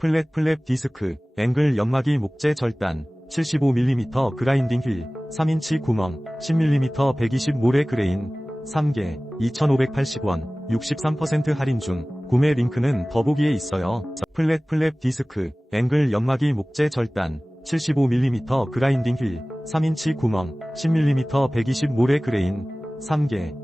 플랫 플랩 디스크, 앵글 연마기 목재 절단, 75mm 그라인딩 휠, 3인치 구멍, 10mm 120 모래 그레인, 3개, 2,580원, 63% 할인 중, 구매 링크는 더보기에 있어요. 플랫 플랩 디스크, 앵글 연마기 목재 절단, 75mm 그라인딩 휠, 3인치 구멍, 10mm 120 모래 그레인, 3개,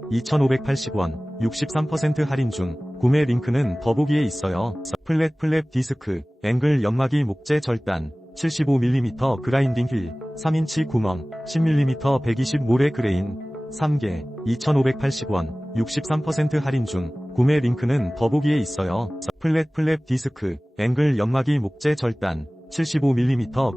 2,580원, 63% 할인 중, 구매 링크는 더보기에 있어요. 플랫 플랩 디스크, 앵글 연마기 목재 절단, 75mm 그라인딩 휠, 3인치 구멍, 10mm 120 모래 그레인, 3개, 2,580원, 63% 할인 중, 구매 링크는 더보기에 있어요. 플랫 플랩 디스크, 앵글 연마기 목재 절단, 75mm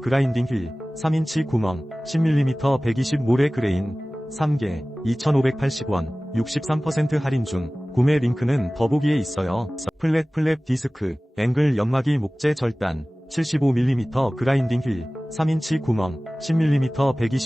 그라인딩 휠, 3인치 구멍, 10mm 120 모래 그레인, 3개, 2,580원, 63% 할인 중, 구매 링크는 더보기에 있어요. 플랫 플랩 디스크, 앵글 연마기 목재 절단, 75mm 그라인딩 휠, 3인치 구멍, 10mm 120